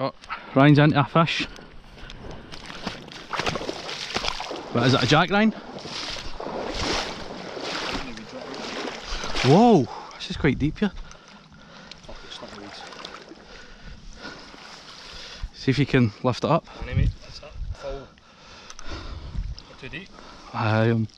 Oh, Ryan's into a fish. But is it, a jack Ryan? Maybe drop it. Whoa, this is quite deep here. Fuck, it's not weeds. See if you can lift it up. Anyway, mate, that's it. Full. Not too deep. I um,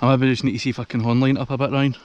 I maybe just need to see if I can hornline it up a bit, Ryan.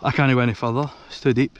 I can't go any further, it's too deep.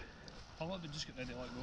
I'll let me just get ready to let go.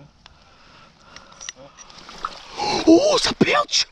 Oh, oh, it's a perch!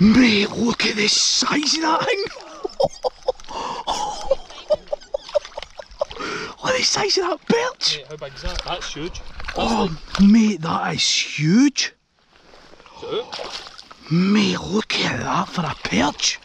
Mate, look at the size of that thing! look at the size of that perch! Mate, how big is that? That's huge. Oh, mate, that is huge! Is it? Mate, look at that for a perch!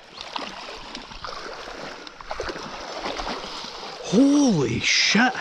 Holy shit!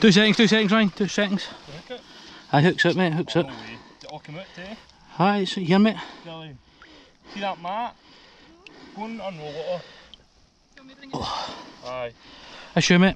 Two seconds, two seconds, Ryan, two seconds. Hook it? I hooks it, mate, hooks it. No. Did it all come out today? Hi, so here, mate. Really? See that mat? Go and unroll it. Oh. Aye. I sure, mate.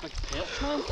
Big perch, man.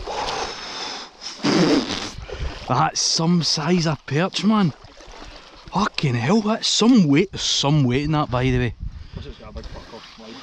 That's some size of perch, man. Fucking hell, that's some weight. Some weight in that, by the way. Plus it's got a big fuck off slide.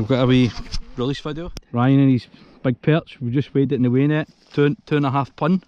We've got a wee release video. Ryan and his big perch. We just weighed it in the weigh net. Two, two and a half pun.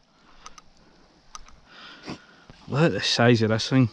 Look at the size of this thing.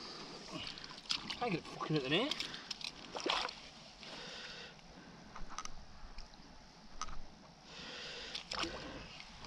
I get it fucking at the net.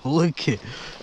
Look at,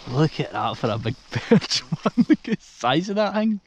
look at that for a big perch, man. Look at the size of that thing.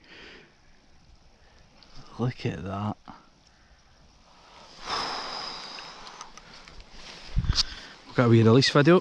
Look at that. We've got a wee release video.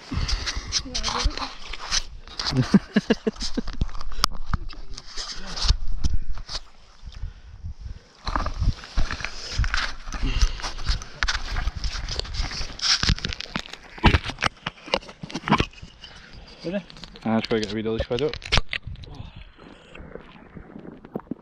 Ready? Ah, that's where I get a wee release video.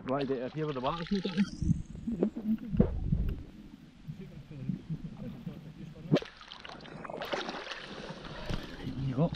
Right, it here with the water's moved up. There you go.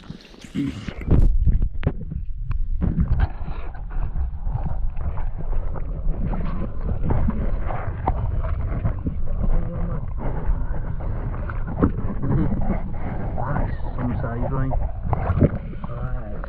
Some size line.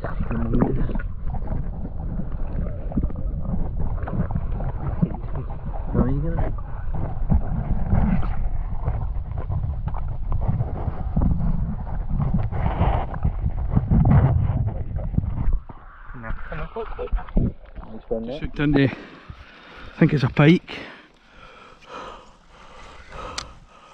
That's humongous. How are you gonna? No. Come on, look, look. Nice one, Just hooked into, I think it's a pike.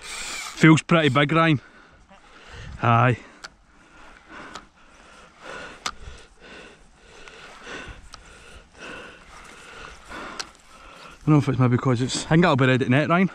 Feels pretty big, Ryan. Aye. I don't know if it's maybe because it's. I think that'll be ready at net, Ryan.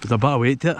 There's a bit of weight to it.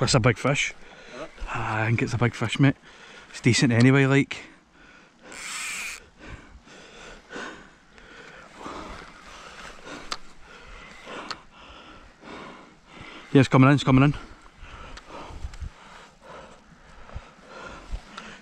That's a big fish. I think it's a big fish, mate. It's decent anyway, like. Yeah, it's coming in, it's coming in.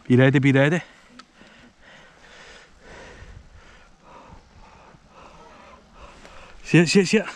Be ready, be ready. See it, see it, see it.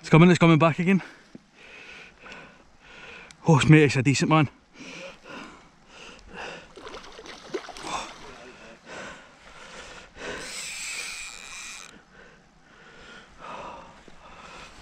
It's coming, it's coming back again. Oh, mate, it's a decent man.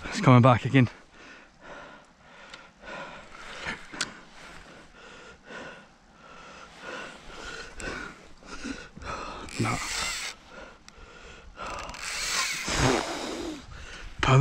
It's coming back again.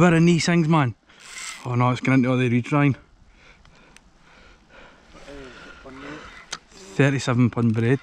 Power in these things, man. Oh no, it's going into the redrying. 37 pund braid.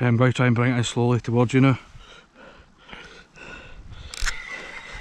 Um, I'm going to try and bring it in slowly towards you now.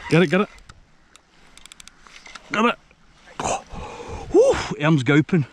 Get it, get it. Get it. Oh, Woo, arms gowping.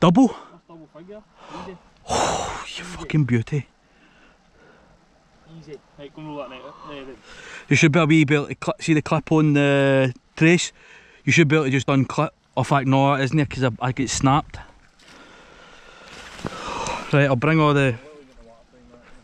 Double. Figure. Easy. Oh, you fucking beauty. Easy. Right, go and roll that net. There. You should be able to see the clip on the trace. You should be able to just unclip. Oh, fact, no, it isn't it? Because I, I get snapped. Right, I'll bring all the.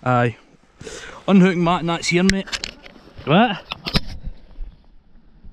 Aye. Unhooking mat and that's here, mate. What?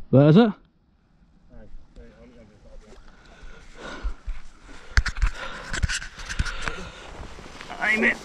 What is it? Aye, mate.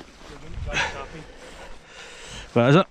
What is it?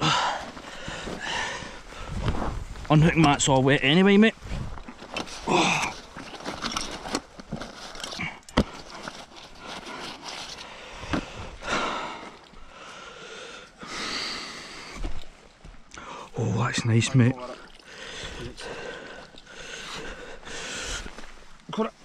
Unhooking mat's all wet anyway, mate. Oh, that's nice, mate.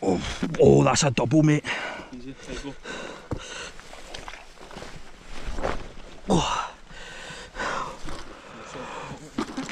Oh, oh, that's a double, mate. Go.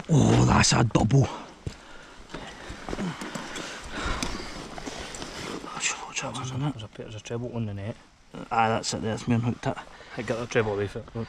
Oh, that's a double. Watch that one, isn't it? There's a, there's a treble on the net. Aye, that's it, that's me unhooked it. I get the treble from it. Look.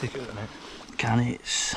Take it out of the net. Can it? It's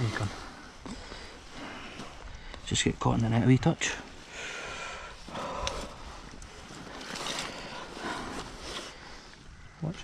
You can. just get caught in the net a wee touch. Watch.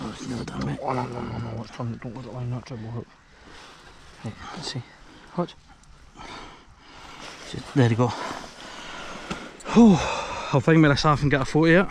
Oh, it's nearly done, mate. Oh no, no, no, no. Watch, turn, don't let it line that treble hook. Right, let's see. What? There you go. Oh, I'll find me this half and get a photo yet.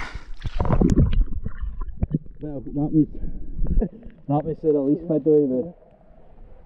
Well, that was that was the release video of the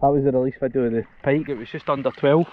that was the release video of the pike. It was just under twelve.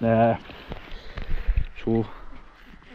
Uh, so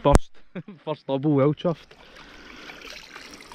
first first double well chuffed.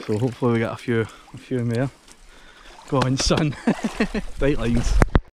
So hopefully we get a few a few more. Go on son. right lines.